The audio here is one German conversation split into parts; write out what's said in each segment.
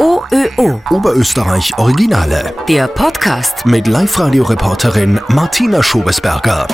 OÖO. Oberösterreich Originale. Der Podcast. Mit Live-Radio-Reporterin Martina Schobesberger.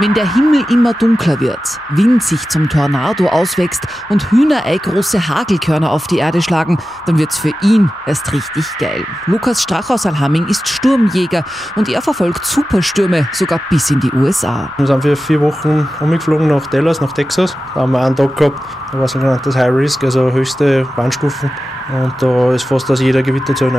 Wenn der Himmel immer dunkler wird, Wind sich zum Tornado auswächst und Hühnerei große Hagelkörner auf die Erde schlagen, dann wird's für ihn erst richtig geil. Lukas Strach aus Alhamming ist Sturmjäger und er verfolgt Superstürme sogar bis in die USA. Wir sind für vier Wochen umgeflogen nach Dallas, nach Texas. Da haben wir einen Tag gehabt, da war es ein genanntes High Risk, also höchste Warnstufen. Und da ist fast aus jeder Gewitterzone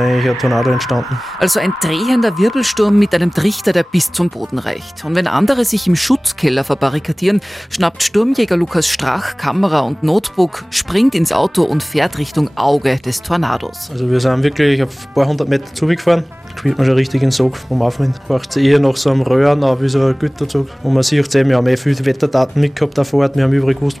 eigentlich ein Tornado entstanden. Also ein drehender Wirbelsturm mit einem Trichter, der bis zum Boden reicht. Und wenn andere sich im Schutzkeller verbarrikadieren, schnappt Sturmjäger Lukas Strach Kamera und Notebook, springt ins Auto und fährt Richtung Auge des Tornados. Also wir sind wirklich auf ein paar hundert Meter zugefahren. Spielt man schon richtig in den Sog vom Aufwind. Braucht es eher nach so einem Röhren, auch wie so ein Güterzug. Und man sieht eben, wir haben eh viele Wetterdaten mitgehabt vor Ort. Wir haben überall gewusst,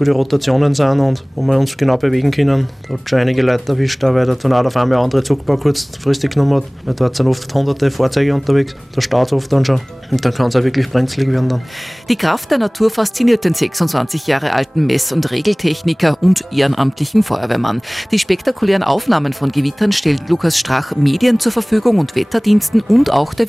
wo die Rotationen sind und wo wir uns genau bewegen können. Da hat schon einige Leute erwischt, weil der Tornado auf einmal andere Zugbau kurzfristig genommen hat. Weil dort sind oft hunderte Fahrzeuge unterwegs. Da staut es oft dann schon. Und dann kann es auch wirklich brenzlig werden dann. Die Kraft der Natur fasziniert den 26 Jahre alten Mess- und Regeltechniker und ehrenamtlichen Feuerwehrmann. Die spektakulären Aufnahmen von Gewittern stellt Lukas Strach Medien zur Verfügung und Wetterdiensten und auch der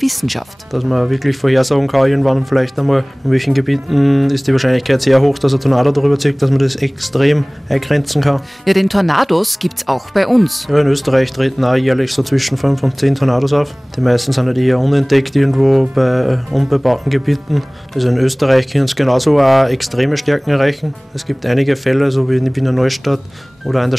Wissenschaft. Dass man wirklich vorhersagen kann, irgendwann vielleicht einmal, in welchen Gebieten ist die Wahrscheinlichkeit sehr hoch, dass ein Tornado darüber zieht, dass man das extrem eingrenzen kann. Ja, den Tornados gibt's auch bei uns. Ja, in Österreich treten auch jährlich so zwischen 5 und 10 Tornados auf. Die meisten sind halt eher unentdeckt irgendwo bei unbebauten Gebieten. Also in Österreich können es genauso auch extreme Stärken erreichen. Es gibt einige Fälle, so wie in Wiener Neustadt oder in der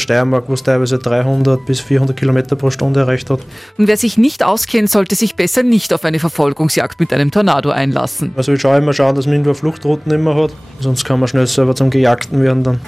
Steiermark, wo es teilweise 300 bis 400 Kilometer pro Stunde erreicht hat. Und wer sich nicht auskennt, sollte sich besser nicht auf eine Verfolgungsjagd mit einem Tornado einlassen. Man soll schon immer schauen, dass man irgendwo Fluchtrouten immer hat, sonst kann man schnell selber zum Gejagten werden dann.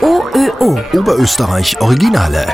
OÖO. Oberösterreich Originale.